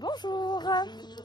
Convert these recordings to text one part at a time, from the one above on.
Bonjour.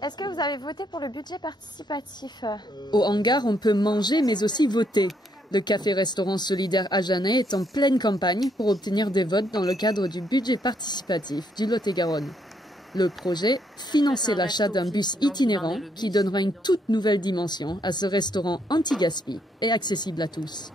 Est-ce que vous avez voté pour le budget participatif? Au hangar, on peut manger mais aussi voter. Le café-restaurant solidaire Ajanet est en pleine campagne pour obtenir des votes dans le cadre du budget participatif du Lot-et-Garonne. Le projet, financer l'achat d'un bus itinérant qui donnera une toute nouvelle dimension à ce restaurant anti-gaspi et accessible à tous.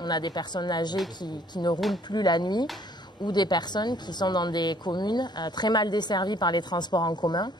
On a des personnes âgées qui, ne roulent plus la nuit ou des personnes qui sont dans des communes euh, très mal desservies par les transports en commun.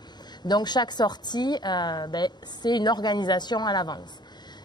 Donc chaque sortie, euh, ben, c'est une organisation à l'avance.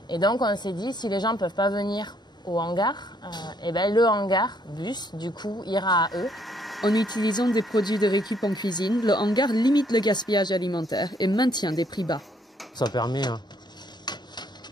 Et donc on s'est dit, si les gens ne peuvent pas venir au hangar, et euh, eh ben, le hangar bus, du coup, ira à eux. En utilisant des produits de récup en cuisine, le hangar limite le gaspillage alimentaire et maintient des prix bas. Ça permet hein,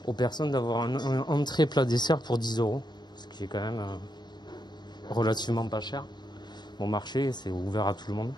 aux personnes d'avoir un, entrée plat dessert pour 10 euros, ce qui est quand même euh, relativement pas cher. Mon marché, c'est ouvert à tout le monde.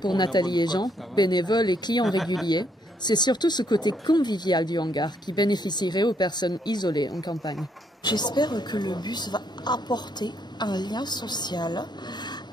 Pour Nathalie et Jean, bénévoles et clients réguliers, c'est surtout ce côté convivial du hangar qui bénéficierait aux personnes isolées en campagne. J'espère que le bus va apporter un lien social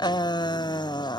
euh,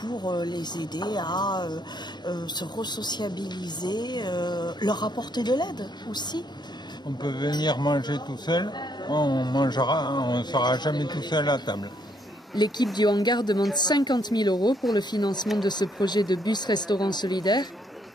pour euh, les aider à euh, se resociabiliser, leur apporter de l'aide aussi. On peut venir manger tout seul, on mangera, on ne sera jamais tout seul à table. L'équipe du hangar demande 50 000 euros pour le financement de ce projet de bus-restaurant solidaire.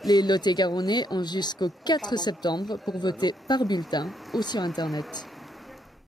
Les Lot-et-Garonnais ont jusqu'au 4 septembre pour voter par bulletin ou sur Internet.